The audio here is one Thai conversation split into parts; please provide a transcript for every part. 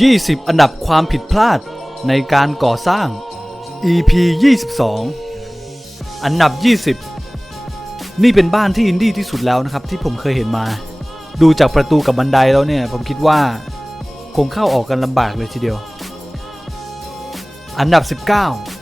20 อันดับความผิดพลาดในการก่อสร้าง EP 22 อันดับ 20 นี่เป็นบ้านที่อินดี้ที่สุดแล้วนะครับ ที่ผมเคยเห็นมา ดูจากประตูกับบันไดแล้วเนี่ย ผมคิดว่า คงเข้าออกกันลำบากเลยทีเดียว อันดับ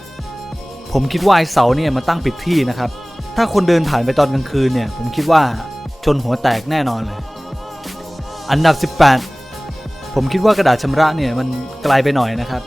19 ผมคิดว่าไอเสาเนี่ยมาตั้งปิดที่นะครับ ถ้าคนเดินผ่านไปตอนกลางคืนเนี่ย ผมคิดว่าชนหัวแตกแน่นอนเลย อันดับ 18 ผมคิดว่ากระดาษชำระเนี่ยมันไกลไปหน่อยนะครับ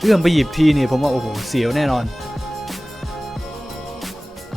เอื้อมไปหยิบทีเนี่ยผมว่าโอ้โหเสียวแน่นอน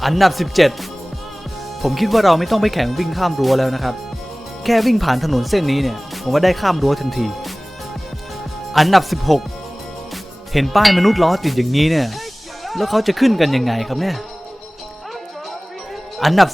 อันดับ 17 ผมคิดว่าเราไม่ต้องไปแข่งวิ่งข้ามรั้วแล้วนะครับ แค่วิ่งผ่านถนนเส้นนี้เนี่ยผมว่าได้ข้ามรั้วทันที อันดับ 16 เห็นป้ายมนุษย์ล้อติดอย่างนี้เนี่ยแล้วเขาจะขึ้นกันยังไงครับเนี่ย อันดับ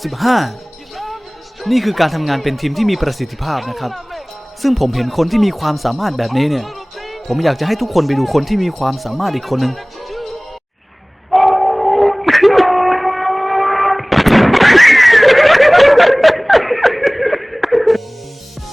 15 นี่คือการทำงานเป็นทีมที่มีประสิทธิภาพนะครับ ซึ่งผมเห็นคนที่มีความสามารถแบบนี้เนี่ย ผมอยากจะให้ทุกคนไปดูคนที่มีความสามารถอีกคนหนึ่ง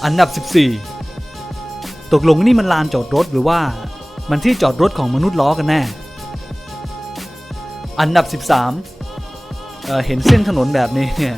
อันดับ 14 ตกลงนี่มันลานจอดรถหรือว่า มันที่จอดรถของมนุษย์ล้อกันแน่ อันดับ 13เเห็นเส้นถนนแบบนี้เนี่ย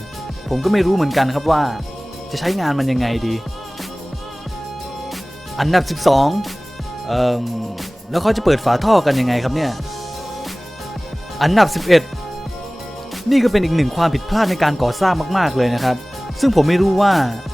ผมก็ไม่รู้เหมือนกันครับว่า จะใช้งานมันยังไงดี อันดับ 12เอ่อแล้วเขาจะเปิดฝาท่อกันยังไงครับเนี่ย อันดับ 11 นี่ก็เป็นอีกหนึ่งความผิดพลาดในการก่อสร้างมาก ๆเลยนะครับ ซึ่งผมไม่รู้ว่า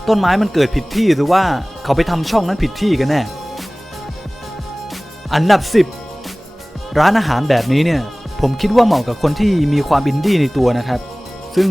ต้นไม้มันเกิดผิดที่หรือว่าเขาไปทำช่องนั้นผิดที่กันแน่ อันดับ 10 ร้านอาหารแบบนี้เนี่ยผมคิดว่าเหมาะกับคนที่มีความอินดี้ในตัวนะครับ ซึ่ง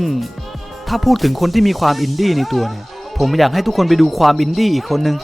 ถ้าพูดถึงคนที่มีความอินดี้ในตัวเนี่ย ผมอยากให้ทุกคนไปดูความอินดี้อีกคนนึง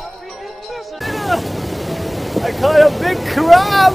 caught a big crab!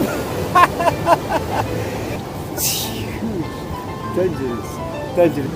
Dangerous. Dangerous.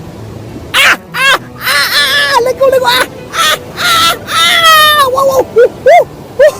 Ah! Ah! Ah! Ah! Let go, let go! Ah! Ah! Ah! Ah! Whoa, whoa! Woo, woo, woo.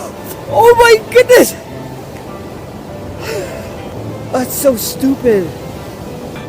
Oh my goodness! That's so stupid.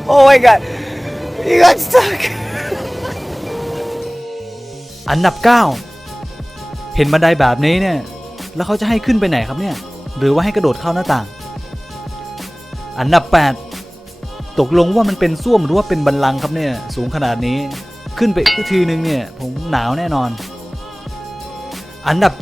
Oh my god. You got stuck. อันดับ 9 เห็นบันไดแบบนี้เนี่ย แล้วเขาจะให้ขึ้นไปไหนครับเนี่ย หรือว่าให้กระโดดเข้าหน้าต่าง อันดับ 8 ตกลงว่ามันเป็นส้วมหรือว่าเป็นบันลังครับเนี่ย สูงขนาดนี้ขึ้นไปอีกทีนึงเนี่ย ผมหนาวแน่นอน อันดับ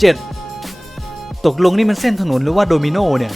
7 ตกลงนี่มันเส้นถนนหรือว่าโดมิโนเนี่ย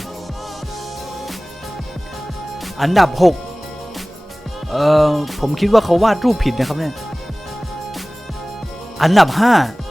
อันดับ 6 เอ่อผมคิดว่าเขาวาดรูปผิดนะครับเนี่ย อันดับ 5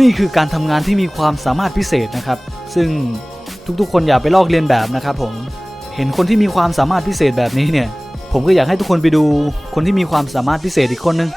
นี่คือการทำงานที่มีความสามารถพิเศษนะครับ ซึ่งทุกๆ คนอย่าไปลอกเลียนแบบนะครับผมเห็นคนที่มีความสามารถพิเศษแบบนี้เนี่ย ผมก็อยากให้ทุกคนไปดูคนที่มีความสามารถพิเศษอีกคนนึง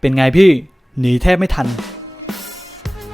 เป็นไงพี่ หนีแทบไม่ทัน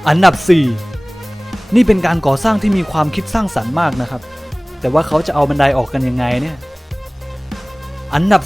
อันดับ 4 นี่เป็นการก่อสร้างที่มีความคิดสร้างสรรค์มากนะครับ แต่ว่าเขาจะเอาบันไดออกกันยังไงเนี่ย อันดับ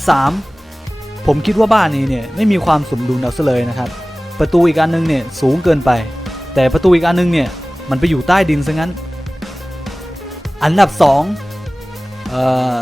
3 ผมคิดว่าบ้านนี้เนี่ยไม่มีความสมดุลเอาซะเลยนะครับ ประตูอีกอันนึงเนี่ยสูงเกินไป แต่ประตูอีกอันนึงเนี่ยมันไปอยู่ใต้ดินซะงั้น อันดับ2เอ่อ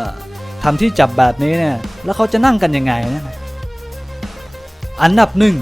ทำที่จับแบบนี้เนี่ยแล้วเขาจะนั่งกันยังไงเนี่ยอันดับหนึ่ง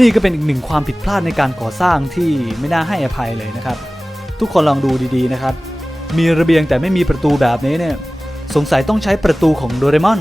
นี่ก็เป็นอีกหนึ่งความผิดพลาดในการก่อสร้างที่ไม่น่าให้อภัยเลยนะครับ ทุกคนลองดูดีๆนะครับ มีระเบียงแต่ไม่มีประตูแบบนี้เนี่ย สงสัยต้องใช้ประตูของโดเรมอน